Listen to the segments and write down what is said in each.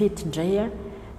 fety indray a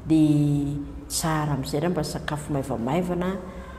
dia tsara amin'izay raha mba sakafo maivamaivana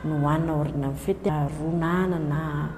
no hohanina aorianan'ny fety a, ron'anana a.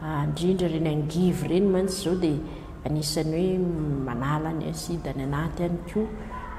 Indrindra ireny angivy ireny mantsy izao dia anisan'ny hoe manala ny acide any anaty ihany koa,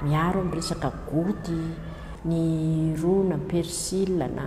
miaro amin'ny resaka goty, ny ro na persil na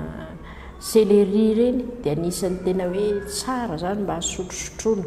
céléri ireny dia anisan'ny tena hoe tsara izany mba hasotrosotroina,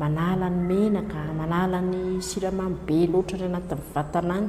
manala ny menaka, manala ny siramamy be loatra any anatin'ny vatana any,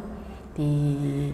dia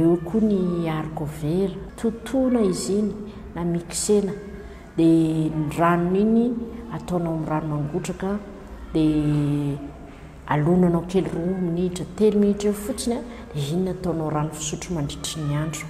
eo koa ny haricot vert, totoina izy iny na mixena dia ny ranony iny ataonao amin'ny rano mangotraka dia alonanao kely roa minitra, telo minitra eo fotsiny dia iny no ataonao rano fisotro mandritry ny andro.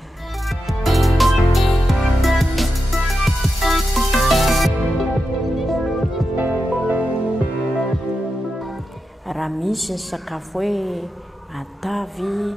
Raha misy ny sakafo hoe atavy,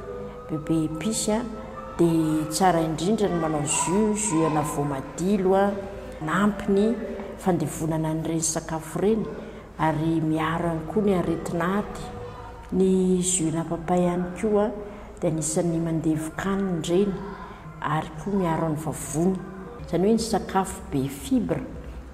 bebe epice a, dia tsara indrindra ny manao jus, jus ana voamadilo a, manampy ny fandevonana an'ireny sakafo ireny ary miaro ihany koa ny aretina aty, ny jus na papay ihany koa dia anisan'ny mandevokanina ireny ary koa miaro an'ny vavony, izany hoe ny sakafo be fibres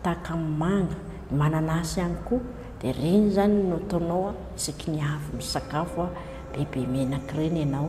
tahaka ny manga, ny mananasy ihany koa. Dia reny zany no ataonao a, isaky ny avy misakafo a, be be menaka reny ianao.